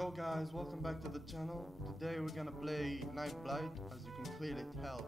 Yo guys, welcome back to the channel. Today we're gonna play Night Blight. As you can clearly tell,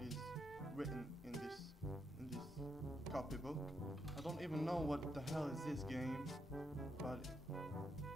it is written in this in this copybook. I don't even know what the hell is this game, but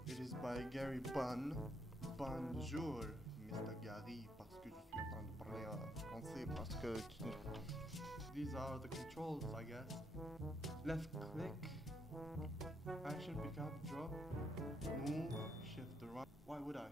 it is by Gary Bunn. Bonjour, Mr. Gary, parce que je suis en train de parler français parce que these are the controls, I guess. Left click, action, pick up, drop, move, shift the right. Why would I?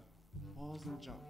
Pause and jump.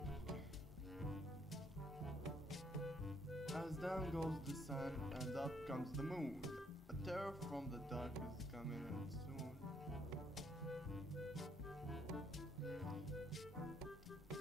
As down goes the sun and up comes the moon. A terror from the dark is coming in soon.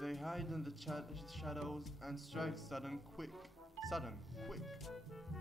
They hide in the shadows and strike sudden, quick. Sudden, quick.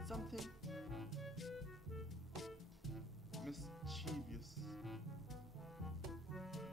Something mischievous.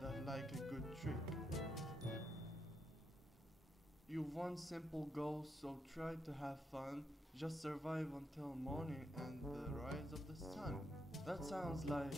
That like a good trick. You've simple goal, so try to have fun. Just survive until morning and the rise of the sun. That sounds like.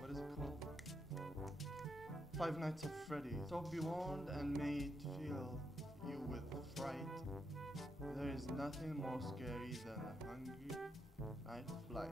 What is it called? Five Nights of Freddy. So be warned and may it fill you with fright. There is nothing more scary than a hungry night blight.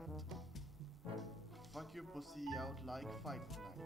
Fuck your pussy out like fight night.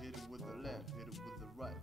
Hit it with the left, hit it with the right.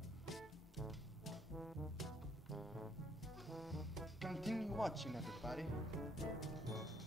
Continue watching, everybody.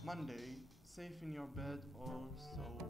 Monday, safe in your bed or so.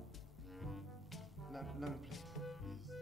Let, let me play, please.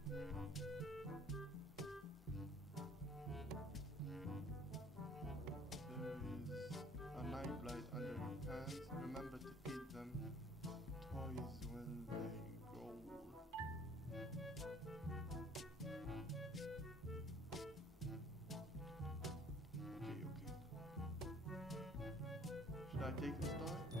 I take this toy?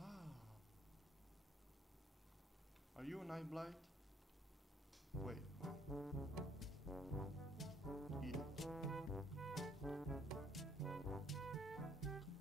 Wow. Are you a night blight? Wait. Eat it.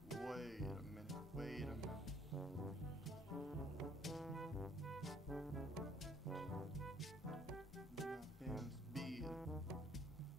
Wait a minute, wait a minute. My parents beard.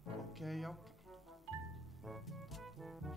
Okay, okay.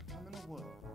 Coming to work.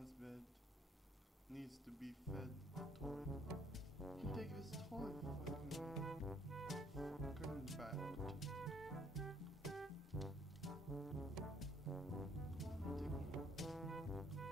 Under bed, needs to be fed. You can take this toy, fucking, fucking bad.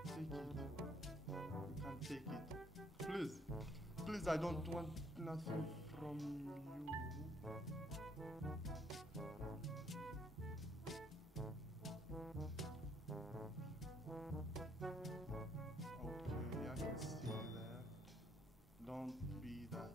Take, it. You can't take it. Please, please, I don't want nothing from you. Don't be that.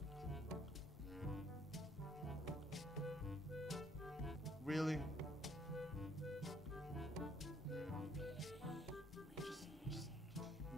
Really?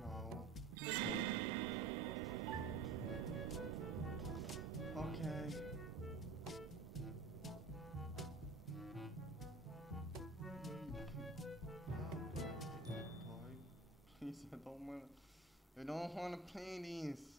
No. Okay. Please, I don't wanna. I don't wanna play these.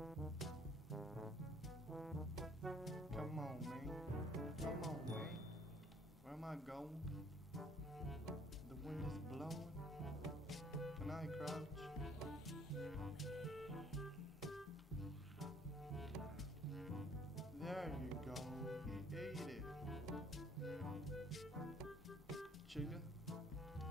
Come on, man. Come on, man. Where am I going?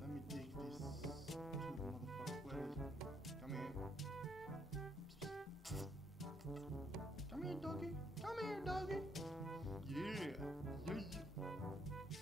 Let me take this to the motherfucker. Come here. Come here, doggy. Come here, doggy. Yeah. Yeah, yeah.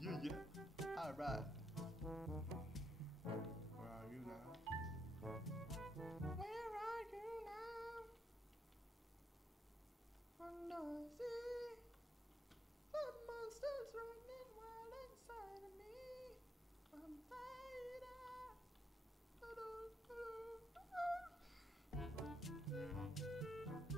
Yeah, yeah. Alright. Where are you now? Where are you now? Unknown. The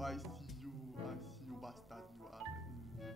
I see you. I see you, bastard. You are in the. I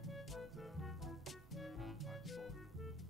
saw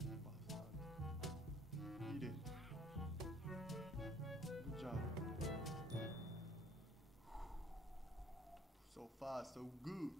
you, bastard. Eat it. Good job. So far, so good.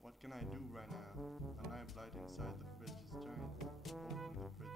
What can I do right now? A night light inside the fridge is giant. Open the fridge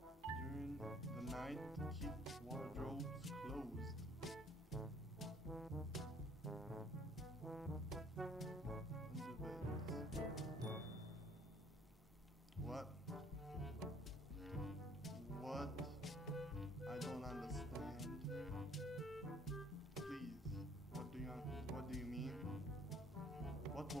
Please,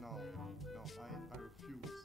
no, no, I, I refuse.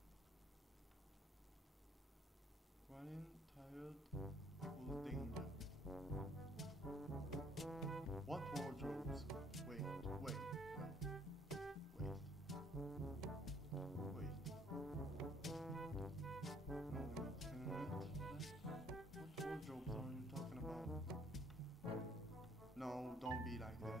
Be like that.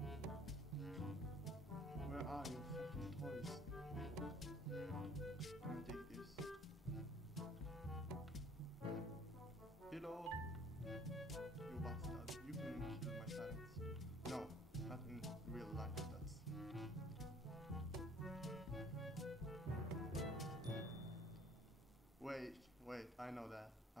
Wait, wait, I know that. Ah.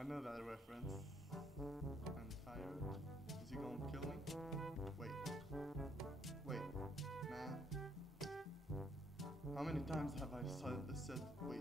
I know that reference. I'm tired. Is he gonna kill me? Wait. Wait. Man. How many times have I said, said wait?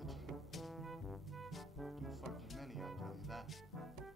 Too fucking many, I tell you that.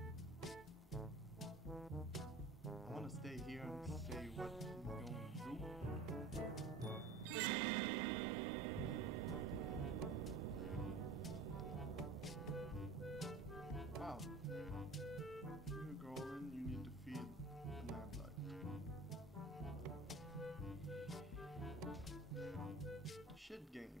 Shit game.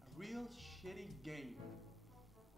A real shitty game.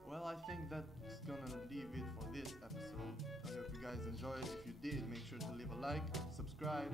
Well, I think that's gonna leave it for this episode. I hope you guys enjoyed. If you did, make sure to leave a like, subscribe,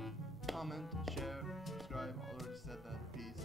comment, share, subscribe. I already said that. Peace.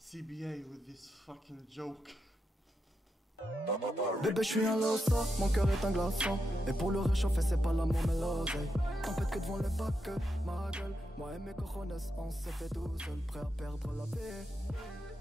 CBA with this fucking joke. Bébé, je suis un losa, mon cœur est un glaçon. Et pour le réchauffer, c'est pas l'amour, mais l'oseille. Fait, que devant les bacs, ma gueule. Moi et mes cojones, on s'est fait tout seul, prêt à perdre la paix.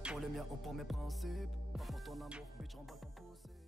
Pour les miens ou pour mes principes. Pas pour ton amour, bitch, remballe ton poussé.